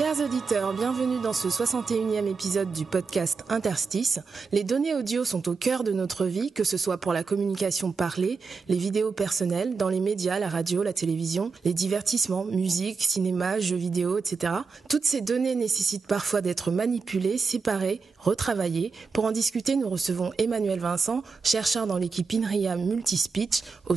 Chers auditeurs, bienvenue dans ce 61e épisode du podcast Interstice. Les données audio sont au cœur de notre vie, que ce soit pour la communication parlée, les vidéos personnelles, dans les médias, la radio, la télévision, les divertissements, musique, cinéma, jeux vidéo, etc. Toutes ces données nécessitent parfois d'être manipulées, séparées, retravaillées. Pour en discuter, nous recevons Emmanuel Vincent, chercheur dans l'équipe INRIA Multispeech au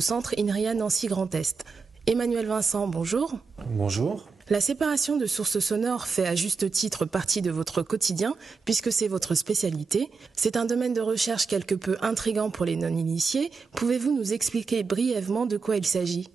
centre INRIA Nancy Grand Est. Emmanuel Vincent, bonjour. Bonjour. La séparation de sources sonores fait à juste titre partie de votre quotidien, puisque c'est votre spécialité. C'est un domaine de recherche quelque peu intrigant pour les non-initiés. Pouvez-vous nous expliquer brièvement de quoi il s'agit?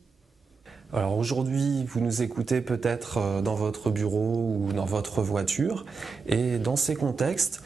Alors aujourd'hui, vous nous écoutez peut-être euh, dans votre bureau ou dans votre voiture. Et dans ces contextes,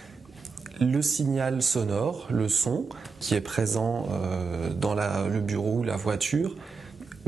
le signal sonore, le son qui est présent euh, dans le bureau ou la voiture,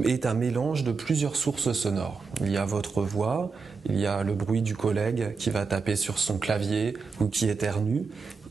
est un mélange de plusieurs sources sonores. Il y a votre voix, il y a le bruit du collègue qui va taper sur son clavier ou qui éternue,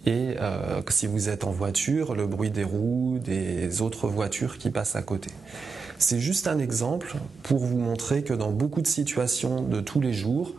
et euh, si vous êtes en voiture, le bruit des roues, des autres voitures qui passent à côté. C'est juste un exemple pour vous montrer que dans beaucoup de situations de tous les jours,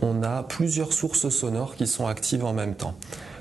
on a plusieurs sources sonores qui sont actives en même temps.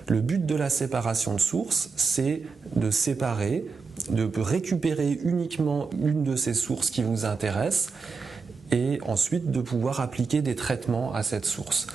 Le but de la séparation de sources, c'est de séparer, de récupérer uniquement une de ces sources qui vous intéresse et ensuite de pouvoir appliquer des traitements à cette source.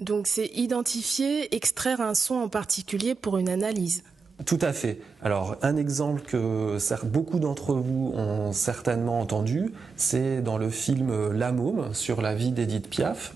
Donc c'est identifier, extraire un son en particulier pour une analyse. Tout à fait. Alors un exemple que beaucoup d'entre vous ont certainement entendu, c'est dans le film La Môme sur la vie d'Edith Piaf,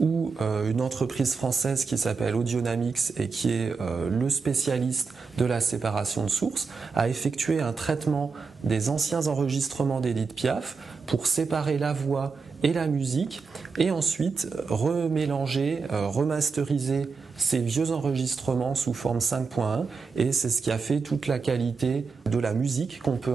où euh, une entreprise française qui s'appelle Audionamics et qui est euh, le spécialiste de la séparation de sources a effectué un traitement des anciens enregistrements d'Edith Piaf pour séparer la voix et la musique et ensuite remélanger, euh, remasteriser ces vieux enregistrements sous forme 5.1 et c'est ce qui a fait toute la qualité de la musique qu'on peut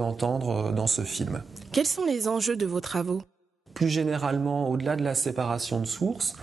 entendre dans ce film. Quels sont les enjeux de vos travaux? Plus généralement, au-delà de la séparation de sources,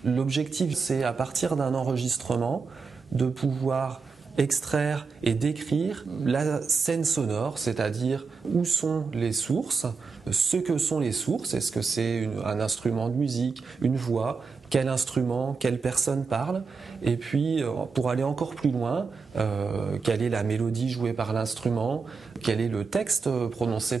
l'objectif c'est à partir d'un enregistrement de pouvoir extraire et décrire la scène sonore, c'est-à-dire où sont les sources, ce que sont les sources, est-ce que c'est un instrument de musique, une voix, quel instrument, quelle personne parle, et puis euh, pour aller encore plus loin, euh, quelle est la mélodie jouée par l'instrument, quel est le texte euh, prononcé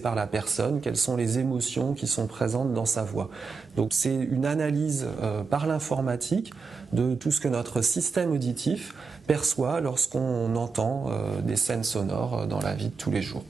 par la personne, quelles sont les émotions qui sont présentes dans sa voix. Donc c'est une analyse par l'informatique de tout ce que notre système auditif perçoit lorsqu'on entend des scènes sonores dans la vie de tous les jours.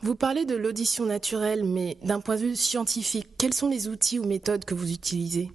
Vous parlez de l'audition naturelle, mais d'un point de vue scientifique, quels sont les outils ou méthodes que vous utilisez?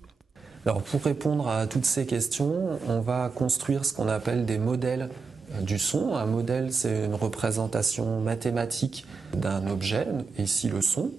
Alors pour répondre à toutes ces questions, on va construire ce qu'on appelle des modèles euh, du son. Un modèle, c'est une représentation mathématique d'un objet, ici le son.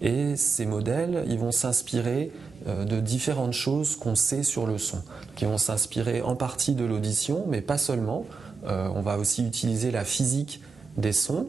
Et ces modèles, ils vont s'inspirer euh, de différentes choses qu'on sait sur le son. Qui vont s'inspirer en partie de l'audition, mais pas seulement. Euh, on va aussi utiliser la physique des sons.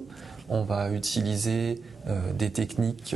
On va utiliser des techniques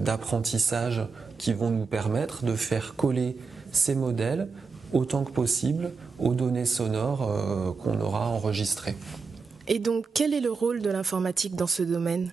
d'apprentissage qui vont nous permettre de faire coller ces modèles autant que possible aux données sonores euh, qu'on aura enregistrées. Et donc, quel est le rôle de l'informatique dans ce domaine?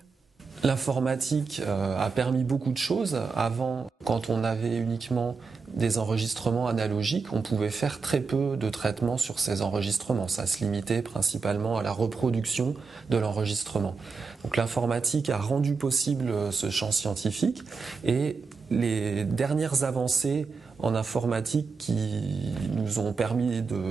L'informatique euh, a permis beaucoup de choses. Avant, quand on avait uniquement des enregistrements analogiques, on pouvait faire très peu de traitements sur ces enregistrements. Ça se limitait principalement à la reproduction de l'enregistrement. Donc l'informatique a rendu possible euh, ce champ scientifique et les dernières avancées en informatique qui nous ont permis de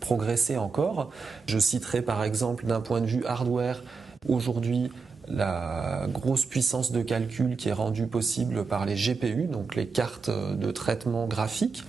progresser encore. Je citerai par exemple d'un point de vue hardware aujourd'hui la grosse puissance de calcul qui est rendue possible par les GPU, donc les cartes de traitement graphique,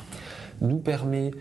nous permet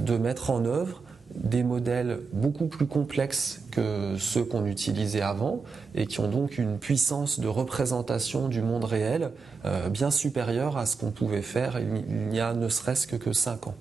de mettre en œuvre des modèles beaucoup plus complexes que ceux qu'on utilisait avant et qui ont donc une puissance de représentation du monde réel euh, bien supérieure à ce qu'on pouvait faire il n'y a ne serait-ce que, que 5 ans.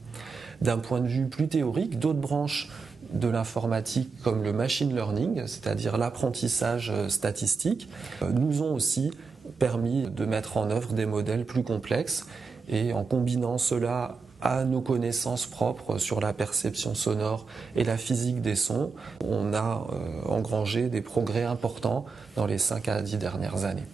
D'un point de vue plus théorique, d'autres branches de l'informatique comme le machine learning, c'est-à-dire l'apprentissage statistique, nous ont aussi permis de mettre en œuvre des modèles plus complexes et en combinant cela à nos connaissances propres sur la perception sonore et la physique des sons, on a euh, engrangé des progrès importants dans les 5 à 10 dernières années.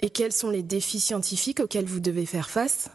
Et quels sont les défis scientifiques auxquels vous devez faire face?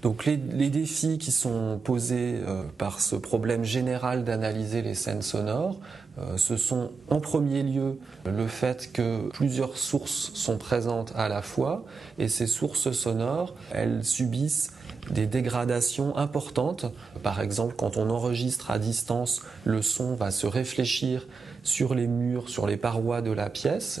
Donc les, défis qui sont posés euh, par ce problème général d'analyser les scènes sonores, euh, ce sont en premier lieu le fait que plusieurs sources sont présentes à la fois et ces sources sonores, elles subissent des dégradations importantes. Par exemple, quand on enregistre à distance, le son va se réfléchir sur les murs, sur les parois de la pièce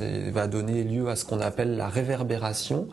et va donner lieu à ce qu'on appelle la réverbération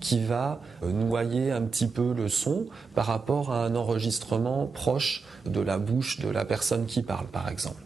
qui va euh, noyer un petit peu le son par rapport à un enregistrement proche de la bouche de la personne qui parle, par exemple.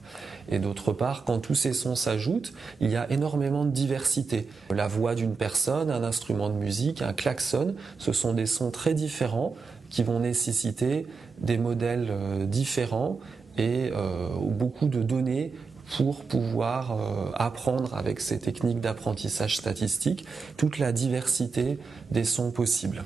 Et d'autre part, quand tous ces sons s'ajoutent, il y a énormément de diversité. La voix d'une personne, un instrument de musique, un klaxon, ce sont des sons très différents qui vont nécessiter des modèles euh, différents et euh, beaucoup de données pour pouvoir euh, apprendre avec ces techniques d'apprentissage statistique toute la diversité des sons possibles.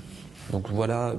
Donc voilà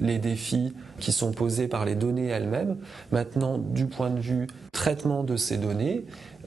les défis qui sont posés par les données elles-mêmes. Maintenant, du point de vue traitement de ces données,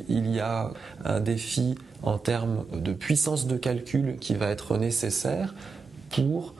il y a un défi en termes de puissance de calcul qui va être nécessaire pour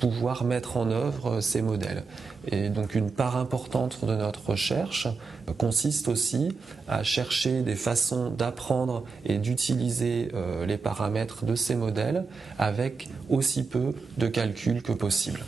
pouvoir mettre en œuvre ces modèles. Et donc une part importante de notre recherche consiste aussi à chercher des façons d'apprendre et d'utiliser euh, les paramètres de ces modèles avec aussi peu de calcul que possible.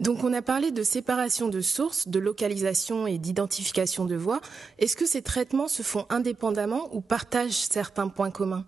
Donc on a parlé de séparation de sources, de localisation et d'identification de voix. Est-ce que ces traitements se font indépendamment ou partagent certains points communs?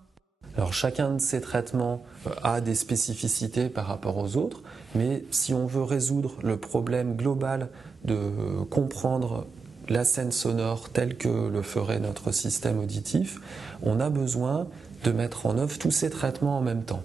Alors chacun de ces traitements euh, a des spécificités par rapport aux autres, mais si on veut résoudre le problème global de comprendre la scène sonore telle que le ferait notre système auditif, on a besoin de mettre en œuvre tous ces traitements en même temps.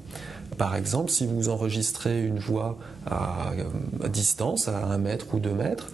Par exemple, si vous enregistrez une voix à, euh, distance, à un mètre ou deux mètres,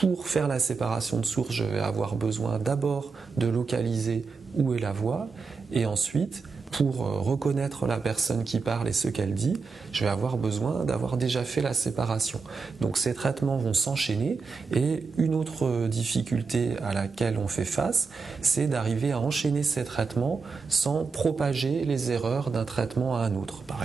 pour faire la séparation de sources, je vais avoir besoin d'abord de localiser où est la voix et ensuite pour euh, reconnaître la personne qui parle et ce qu'elle dit, je vais avoir besoin d'avoir déjà fait la séparation. Donc ces traitements vont s'enchaîner et une autre difficulté à laquelle on fait face, c'est d'arriver à enchaîner ces traitements sans propager les erreurs d'un traitement à un autre. Par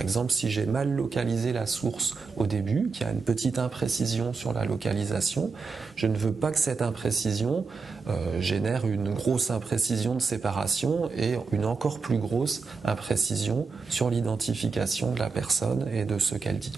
exemple, si j'ai mal localisé la source au début, qu'il y a une petite imprécision sur la localisation, je ne veux pas que cette imprécision euh, génère une grosse imprécision de séparation et une encore plus grosse imprécision sur l'identification de la personne et de ce qu'elle dit.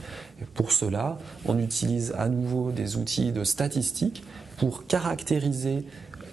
pour cela, on utilise à nouveau des outils de statistique pour caractériser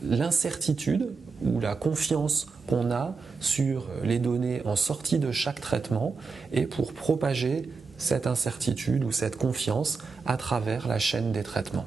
l'incertitude ou la confiance qu'on a sur les données en sortie de chaque traitement et pour propager cette incertitude ou cette confiance à travers la chaîne des traitements.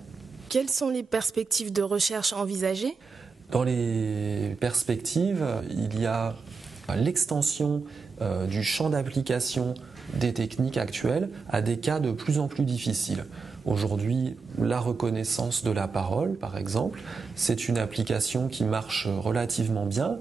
Quelles sont les perspectives de recherche envisagées Dans les perspectives, il y a l'extension euh, du champ d'application des techniques actuelles à des cas de plus en plus difficiles. Aujourd'hui, la reconnaissance de la parole, par exemple, c'est une application qui marche relativement bien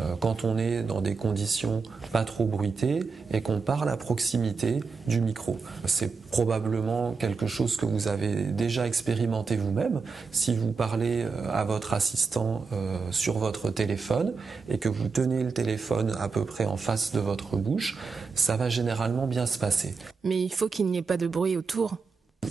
euh, quand on est dans des conditions pas trop bruitées et qu'on parle à proximité du micro. C'est probablement quelque chose que vous avez déjà expérimenté vous-même. Si vous parlez euh, à votre assistant euh, sur votre téléphone et que vous tenez le téléphone à peu près en face de votre bouche, ça va généralement bien se passer. Mais il faut qu'il n'y ait pas de bruit autour.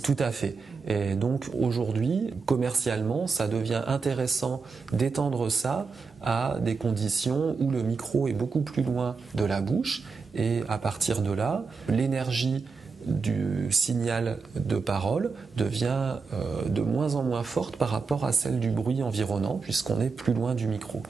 Tout à fait. Et donc aujourd'hui, commercialement, ça devient intéressant d'étendre ça à des conditions où le micro est beaucoup plus loin de la bouche et à partir de là, l'énergie du signal de parole devient euh, de moins en moins forte par rapport à celle du bruit environnant puisqu'on est plus loin du micro.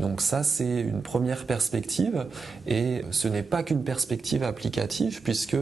Donc ça c'est une première perspective et ce n'est pas qu'une perspective applicative puisque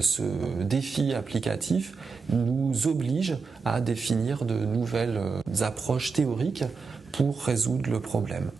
ce défi applicatif nous oblige à définir de nouvelles euh, approches théoriques pour résoudre le problème.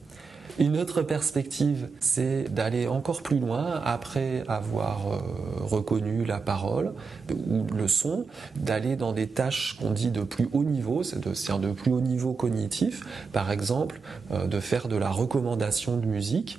Une autre perspective, c'est d'aller encore plus loin après avoir euh, reconnu la parole ou le son, d'aller dans des tâches qu'on dit de plus haut niveau, c'est-à-dire de plus haut niveau cognitif, par exemple, euh, de faire de la recommandation de musique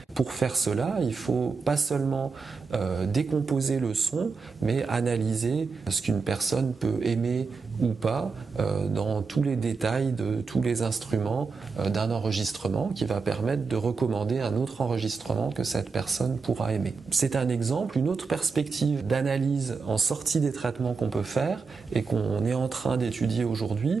Pour faire cela, il faut pas seulement euh, décomposer le son, mais analyser ce qu'une personne peut aimer ou pas euh, dans tous les détails de tous les instruments euh, d'un enregistrement qui va permettre de recommander un autre enregistrement que cette personne pourra aimer. C'est un exemple, une autre perspective d'analyse en sortie des traitements qu'on peut faire et qu'on est en train d'étudier aujourd'hui,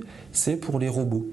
c'est pour les robots.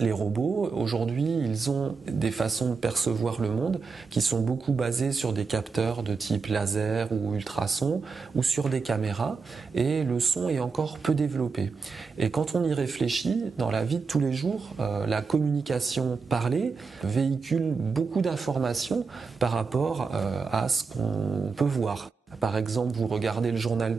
Les robots, aujourd'hui, ils ont des façons de percevoir le monde qui sont beaucoup basées sur des capteurs de type laser ou ultrason ou sur des caméras et le son est encore peu développé. Et quand on y réfléchit, dans la vie de tous les jours, euh, la communication parlée véhicule beaucoup d'informations par rapport euh, à ce qu'on peut voir. Par exemple, vous regardez le journal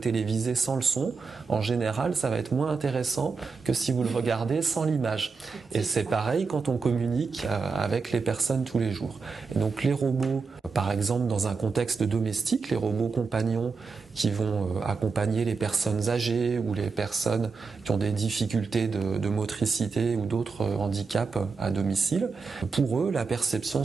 télévisé sans le son, en général, ça va être moins intéressant que si vous le regardez sans l'image. Et c'est pareil quand on communique euh, avec les personnes tous les jours. Et donc les robots, par exemple, dans un contexte domestique, les robots compagnons qui vont euh, accompagner les personnes âgées ou les personnes qui ont des difficultés de, de motricité ou d'autres euh, handicaps à domicile, pour eux, la perception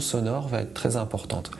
sonore va être très importante.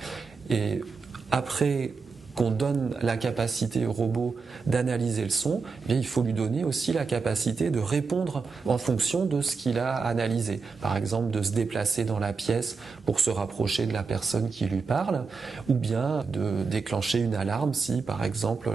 Et après qu'on donne la capacité au robot d'analyser le son, mais il faut lui donner aussi la capacité de répondre en fonction de ce qu'il a analysé. Par exemple, de se déplacer dans la pièce pour se rapprocher de la personne qui lui parle, ou bien de déclencher une alarme si, par exemple,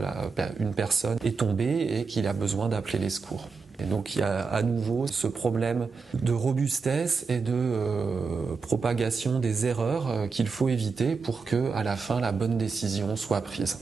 une personne est tombée et qu'il a besoin d'appeler les secours. Et donc il y a à nouveau ce problème de robustesse et de euh, propagation des erreurs euh, qu'il faut éviter pour que à la fin la bonne décision soit prise.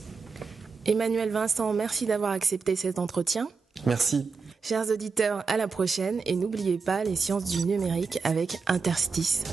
Emmanuel Vincent, merci d'avoir accepté cet entretien. Merci. Chers auditeurs, à la prochaine et n'oubliez pas les sciences du numérique avec Interstice.